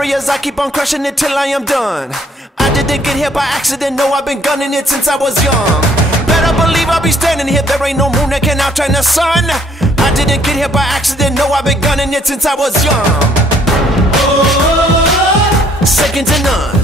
I keep on crushing it till I am done. I didn't get here by accident, no, I've been gunning it since I was young. Better believe I'll be standing here, there ain't no moon that can outshine the sun. I didn't get here by accident, no, I've been gunning it since I was young. Oh, second to none.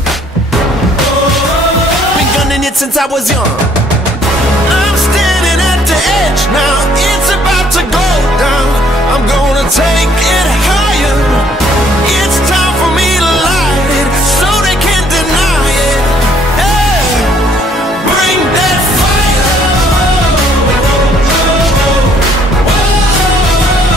Oh, been gunning it since I was young. I'm standing at the edge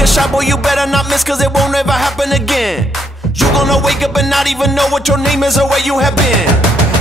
A shot, boy, you better not miss, cause it won't ever happen again. You gonna wake up and not even know what your name is or where you have been.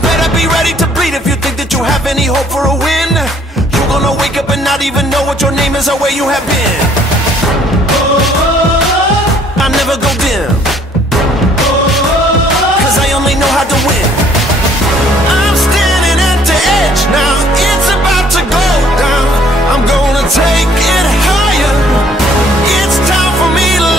Better be ready to bleed if you think that you have any hope for a win. You gonna wake up and not even know what your name is or where you have been.